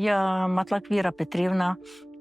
Я Матлак Віра Петрівна,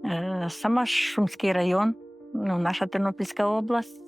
е, сама Шумський район, ну, наша Тернопільська область.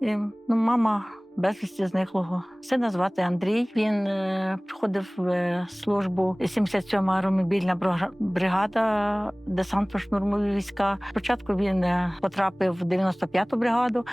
І, ну, мама безвісті зниклого. Сина звати Андрій. Він е, приходив в е, службу 77-ма аеромобільна бригада десантно-штурмові війська. Спочатку він е, потрапив в 95-ту бригаду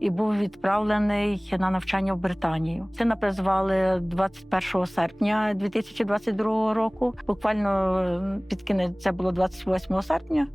і був відправлений на навчання в Британію. Сина призвали 21 серпня 2022 року. Буквально е, під кінець це було 28 серпня.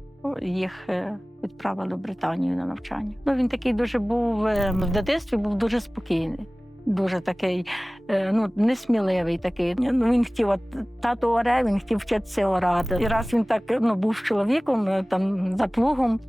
Їх е, відправили в Британію на навчання. Ну він такий дуже був е, в дитинстві, був дуже спокійний. Дуже такий, е, ну несміливий такий. Ну він хотів, от тато оре, він хотів вчитися орати. І раз він так ну був чоловіком, там за плугом.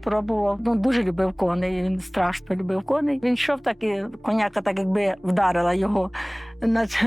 Пробував, ну дуже любив коней. Він страшно любив коней. Він йшов так і коняка, так якби вдарила його.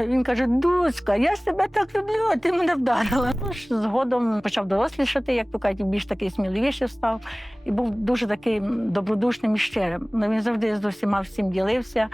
Він каже: Дуська, я ж тебе так люблю, а ти мене вдарила. Ну згодом почав дорослішати, як то кажуть, більш такий сміливіший став. І був дуже таким добродушним і щирим. Ну він завжди з усіма всім ділився.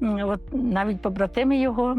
От навіть побратими його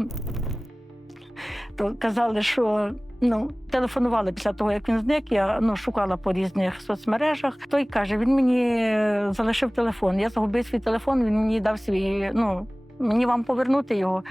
то казали, що ну, телефонували після того, як він зник. Я ну, шукала по різних соцмережах. Той каже: він мені е, залишив телефон. Я загубив свій телефон, він мені дав свій. Ну, мені вам повернути його.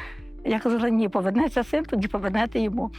Я казала, ні, повернеться син, тоді повернете йому.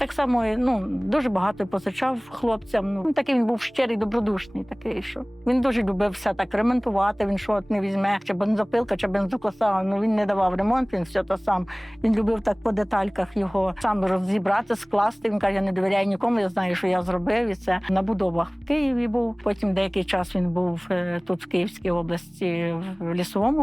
Так само ну, дуже багато позичав хлопцям. Ну, такий він був щирий, добродушний, такий, що він дуже любив все так ремонтувати. Він що от не візьме, чи бензопилка, чи бензокоса. Ну він не давав ремонт, він все то сам. Він любив так по детальках його сам розібрати, скласти. Він каже, я не довіряю нікому, я знаю, що я зробив. І це на будовах в Києві був. Потім деякий час він був е, тут, в Київській області, в лісовому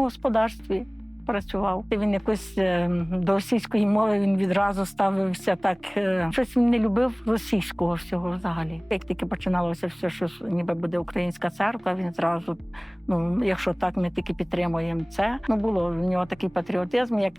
господарстві працював. Він якось е, до російської мови він відразу ставився так. е, Щось він не любив російського всього взагалі. Як тільки починалося все, що ніби буде українська церква, він зразу, ну якщо так, ми тільки підтримуємо це. Ну було в нього такий патріотизм, як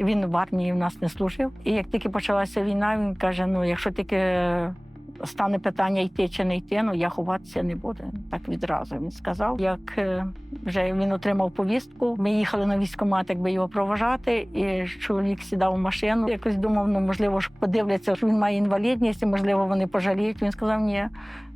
він в армії в нас не служив. І як тільки почалася війна, він каже: ну, якщо тільки. Стане питання йти чи не йти, ну я ховатися не буду. Так відразу він сказав. Як е, вже він отримав повістку, ми їхали на військкомат, якби його проважати, і чоловік сідав в машину. Якось думав, ну можливо, ж подивляться, що він має інвалідність, і можливо, вони пожаліють. Він сказав, ні,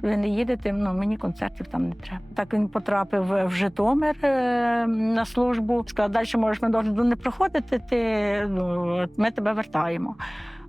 ви не їдете, ну мені концертів там не треба. Так він потрапив в Житомир е, на службу. Сказав, далі можеш медогляду не проходити. Ти ну ми тебе вертаємо.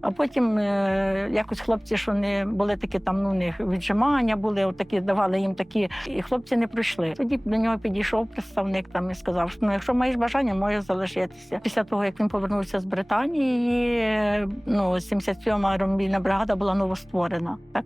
А потім е, якось хлопці, що не були такі там, ну, у них віджимання були, отакі давали їм такі, і хлопці не пройшли. Тоді до нього підійшов представник там і сказав, що ну, якщо маєш бажання, можеш залишитися. Після того, як він повернувся з Британії, ну, 77-ма аеромобільна бригада була новостворена. Так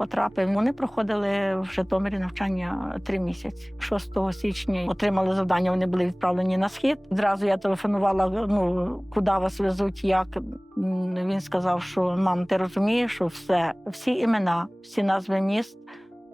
потрапив. Вони проходили в Житомирі навчання три місяці. 6 січня отримали завдання. Вони були відправлені на схід. Зразу я телефонувала. Ну куди вас везуть, як він сказав, що мам, ти розумієш, що все, всі імена, всі назви міст.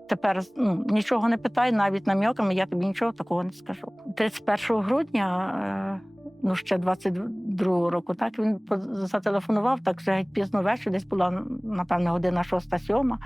Тепер ну, нічого не питай, навіть наміками, я тобі нічого такого не скажу. 31 грудня, е, ну ще 22 року, так він зателефонував, так вже пізно ввечері, десь була напевно година 6-7.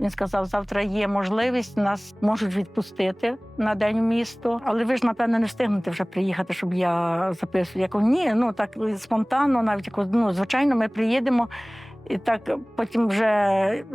Він сказав: завтра є можливість, нас можуть відпустити на день в місто, але ви ж напевно не встигнете вже приїхати, щоб я записував. Я кажу, ні, ну так спонтанно, навіть ну звичайно, ми приїдемо. І так потім вже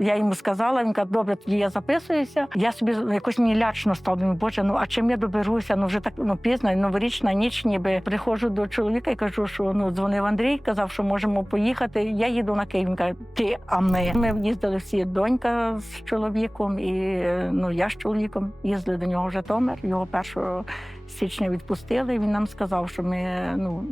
я йому сказала, він каже, добре, тоді я записуюся. Я собі якось мені лячно стало, думаю, боже, ну а чим я доберуся? Ну вже так ну пізно, новорічна ніч, ніби приходжу до чоловіка і кажу, що ну дзвонив Андрій, казав, що можемо поїхати. Я їду на Київ. Він каже, ти, а ми. Ми їздили всі донька з чоловіком, і е, ну я з чоловіком їздили до нього в Житомир. Його 1 січня відпустили. Він нам сказав, що ми ну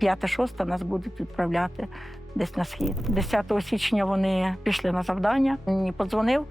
5-6 нас будуть відправляти десь на схід. 10 січня вони пішли на завдання. Мені подзвонив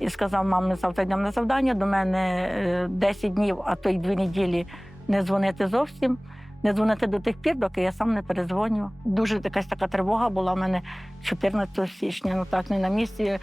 і сказав: мам, ми завтра йдемо на завдання. До мене е, 10 днів, а то й дві неділі не дзвонити зовсім. Не дзвонити до тих пір, доки я сам не перезвоню. Дуже якась така тривога була в мене 14 січня. Ну так не на місці.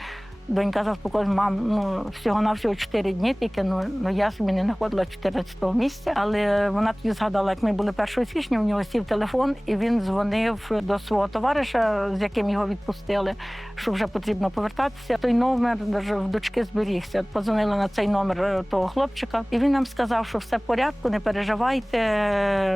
Донька заспокоїла, мам, ну всього-навсього 4 дні тільки, ну, ну я собі не знаходила 14-го місця. Але вона тоді згадала, як ми були 1 січня, у нього сів телефон, і він дзвонив до свого товариша, з яким його відпустили, що вже потрібно повертатися. Той номер в дочки зберігся. Позвонили на цей номер е, того хлопчика, і він нам сказав, що все в порядку, не переживайте.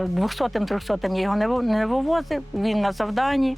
200-м, 300-м я його не вивозив, він на завданні.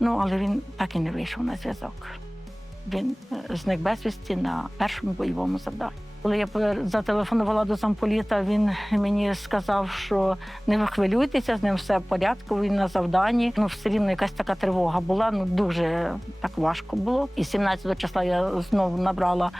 Ну, але він так і не вийшов на зв'язок. Він е, зник безвісті на першому бойовому завданні. Коли я зателефонувала до замполіта, він мені сказав, що не ви хвилюйтеся, з ним все в порядку. Він на завданні. Ну все рівно якась така тривога була. Ну дуже так важко було. І 17 числа я знову набрала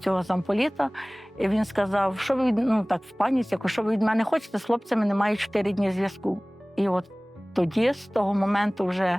цього замполіта. І він сказав, що ви ну так в паніці, що ви від мене хочете, з хлопцями немає 4 дні зв'язку. І от тоді, з того моменту, вже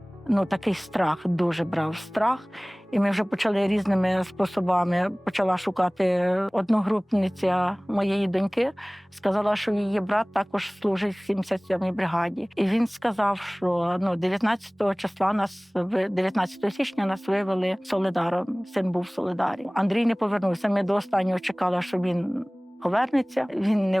ну такий страх дуже брав страх. І ми вже почали різними способами. Почала шукати одногрупниця моєї доньки. Сказала, що її брат також служить в 77-й бригаді. І він сказав, що ну 19 числа нас в 19 січня нас вивели Солидаром. Син був в Солидарі. Андрій не повернувся. Ми до останнього чекали, що він. Повернеться, він не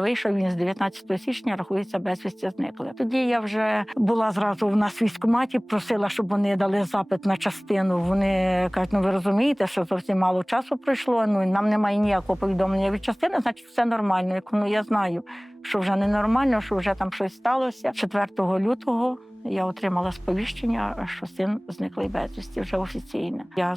вийшов. Він з 19 січня рахується безвісті зникли. Тоді я вже була зразу в нас військкоматі, просила, щоб вони дали запит на частину. Вони кажуть, ну ви розумієте, що зовсім мало часу пройшло. Ну нам немає ніякого повідомлення від частини, значить все нормально. Я кажу, ну я знаю, що вже ненормально, що вже там щось сталося. 4 лютого я отримала сповіщення, що син зниклий безвісті вже офіційно. Я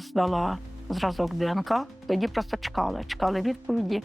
здала зразок ДНК, тоді просто чекали, чекали відповіді.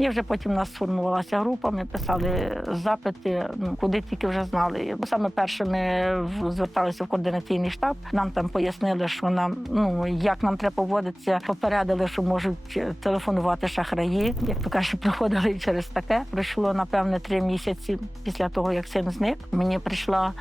І вже потім нас сформувалася група. Ми писали запити, ну куди тільки вже знали. Саме перше ми зверталися в координаційний штаб. Нам там пояснили, що нам ну як нам треба поводитися. Попередили, що можуть телефонувати шахраї. Як то кажуть, проходили через таке. Пройшло напевне три місяці після того, як син зник. Мені прийшла.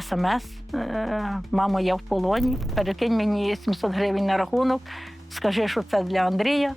СМС, е, мамо, я в полоні. Перекинь мені 700 гривень на рахунок. Скажи, що це для Андрія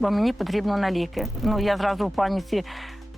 бо мені потрібно на ліки. Ну я зразу в паніці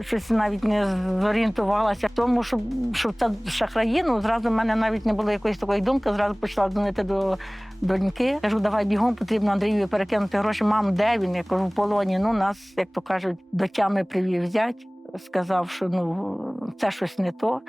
щось навіть не зорієнтувалася. Тому що, що це шахраї, ну зразу в мене навіть не було якоїсь такої думки. Зразу почала дзвонити до доньки. Кажу, давай бігом, потрібно Андрію перекинути гроші. Мам, де він? Я кажу, в полоні. Ну нас, як то кажуть, до тями привів зять. Сказав, що ну це щось не то.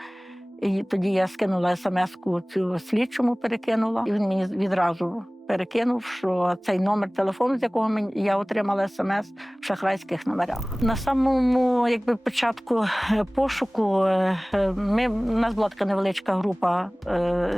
І тоді я скинула смс-ку цю слідчому перекинула, і він мені відразу перекинув, що цей номер телефону, з якого я отримала смс в шахрайських номерах. На самому якби початку е, пошуку е, е, ми у нас була така невеличка група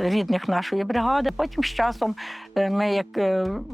рідних нашої бригади. Потім з часом ми як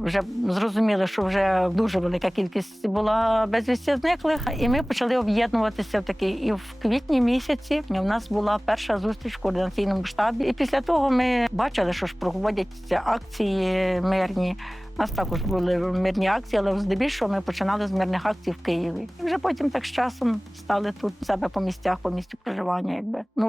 вже зрозуміли, що вже дуже велика кількість була безвісті зниклих, і ми почали об'єднуватися в такий. І в квітні місяці у нас була перша зустріч в координаційному штабі. І після того ми бачили, що ж проводяться акції мирні. У нас також були мирні акції, але здебільшого ми починали з мирних акцій в Києві. І вже потім так з часом стали тут себе по місцях, по місцю проживання. Якби ну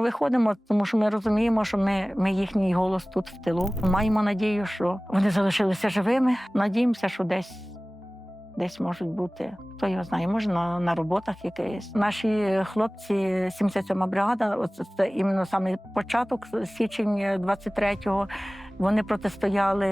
виходимо, тому що ми розуміємо, що ми, ми їхній голос тут в тилу. Маємо надію, що вони залишилися живими. Надіємося, що десь. Десь можуть бути, хто його знає, може на, на роботах якихось. Наші хлопці, 77-ма бригада, це іменно саме початок, січень 23-го, вони протистояли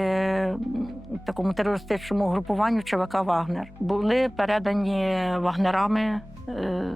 такому терористичному групуванню ЧВК Вагнер. Були передані вагнерами е,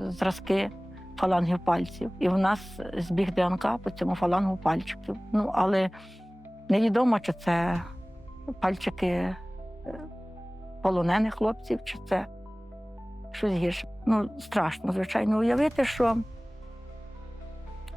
зразки фалангів пальців. І в нас збіг ДНК по цьому фалангу пальчиків. Ну, але невідомо, чи це пальчики е, полонених хлопців, чи це щось гірше. Ну, страшно, звичайно, уявити, що,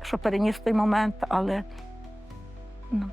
що переніс той момент, але ну,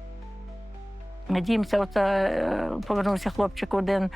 надіємося, оце е, повернувся хлопчик один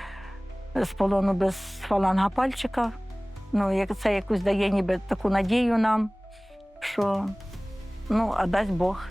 з полону без фаланга пальчика. Ну, це якусь дає ніби таку надію нам, що ну, а дасть Бог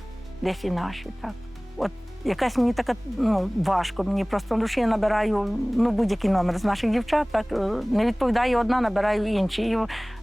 десь і наші. Так. От якась мені така ну, важко. Мені просто душі я набираю ну, будь-який номер з наших дівчат, так е, не відповідає одна, набираю інші. І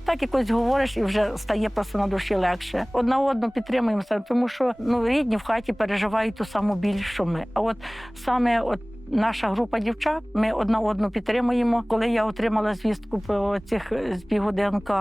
так якось говориш, і вже стає просто на душі легше. Одна одну підтримуємося, тому що ну, рідні в хаті переживають ту саму біль, що ми. А от саме от наша група дівчат, ми одна одну підтримуємо. Коли я отримала звістку про цих збігу ДНК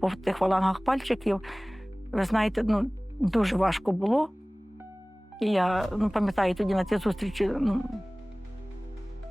по тих валангах пальчиків, ви знаєте, ну дуже важко було. І я ну, пам'ятаю тоді на цій зустрічі, ну,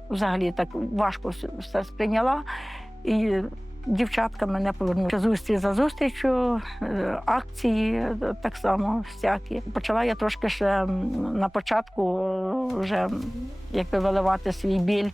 взагалі так важко все- сприйняла. І дівчатка мене повернули. Зустріч за зустрічю, е, акції так само всякі. Почала я трошки ще на початку е, вже якби виливати свій біль.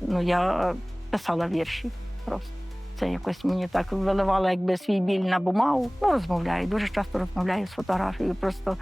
Ну, я писала вірші просто. Це якось мені так виливала якби свій біль на бумагу. Ну, розмовляю. Дуже часто розмовляю з фотографією. Просто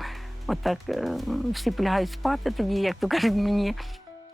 отак е, всі полягають спати тоді, як то кажуть, мені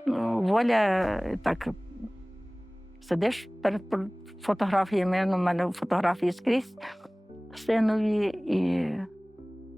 Ну, Воля е, так сидиш перед фотографіями. Ну, в мене фотографії скрізь синові, і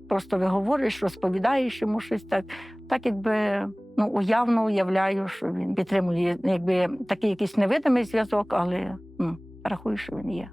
просто виговориш, розповідаєш йому щось так, так якби ну, уявно уявляю, що він підтримує якби такий якийсь невидимий зв'язок, але ну, рахую, що він є.